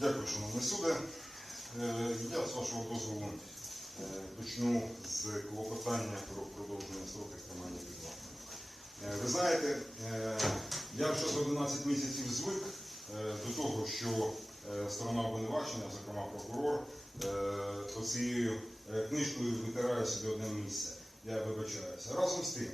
Дякую, шановний суде. Я з вашого дозволу е, почну з клопотання про продовження строку тримання під вартою. Е, Ви знаєте, е, я вже за 11 місяців звик до того, що сторона обвинувачення, зокрема прокурор, оцією книжкою витирає собі одне місце. Я вибачаюся. Разом з тим,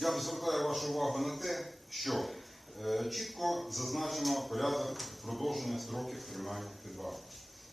я звертаю вашу увагу на те, що Чітко зазначено порядок продовження строків тримання під.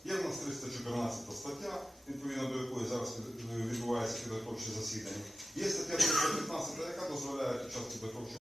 Є в нас 314 стаття, відповідно до якої зараз відбувається підготовче засідання. Є стаття 315, яка дозволяє під час підготовчого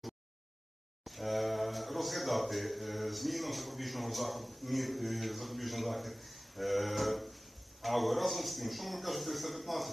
е, розглядати е, зміну запобіжного заходу, е, запобіжний захід. Але разом з тим, що нам каже 315?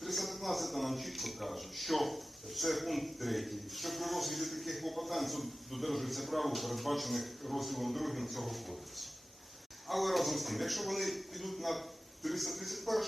315 нам чітко каже, що це пункт третій, що при розгляді таких клопотань додержується правил, передбачених розділом другим цього кодексу. Але разом з тим, якщо вони підуть на 331,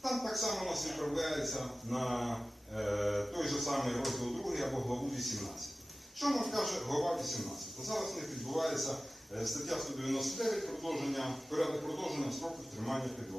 там так само у нас відправляється на е, той же самий розділ 2 або главу 18. Що нам каже глава 18? Зараз в них відбувається е, стаття 199 продовження, порядок продовження строків тримання під.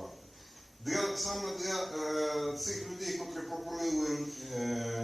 Для, саме для е, цих людей, котрі прокурили е,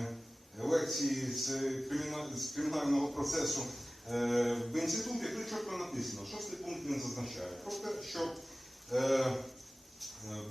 лекції з, криміна- з кримінального процесу е, в інституті, тут чітко написано, шостий пункт він зазначає. Про те, що, е, е,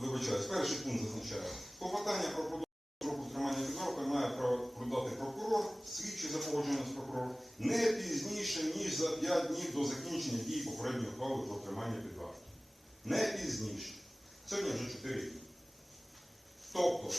вибачаюсь, перший пункт зазначає, клопотання про продовження строку тримання під вартою має продати прокурор, слідчий за погодженням з прокурором, не пізніше, ніж за 5 днів до закінчення дії попередньої ухвали про тримання під вартою. Не пізніше. Сьогодні вже 4 дні. Тобто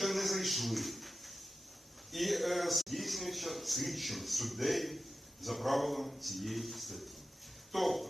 вже не зайшли. І е, здійснюються слідчим суддею за правилами цієї статті. Тобто,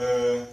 е,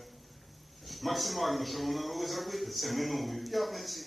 максимально, що вони могли зробити, це минулої п'ятниці,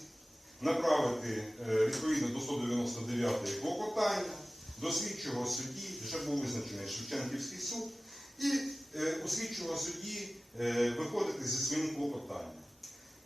направити е, відповідно до 199 клопотання, до слідчого судді, вже був визначений Шевченківський суд, і е, у слідчого судді е, виходити зі своїм клопотанням.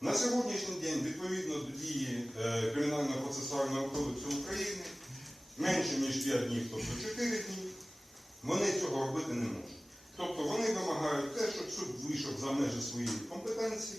На сьогоднішній день, відповідно до дії е, Кримінального процесуального кодексу України, менше ніж 5 днів, тобто 4 дні, вони цього робити не можуть. Тобто вони вимагають те, щоб суд вийшов за межі своєї компетенції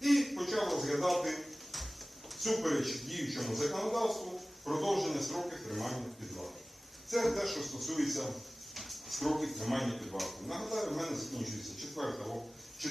і почав розглядати супереч діючому законодавству продовження строків тримання під вартою. Це те, що стосується строків тримання під вартою. Нагадаю, в мене закінчується 4,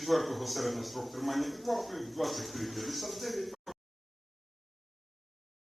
4 середня строк тримання під вартою 23.59.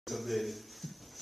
59.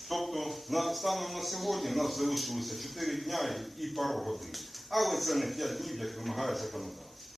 Тобто на, станом на сьогодні в нас залишилося 4 дня і пару годин. Але це не 5 днів, як вимагає законодавство.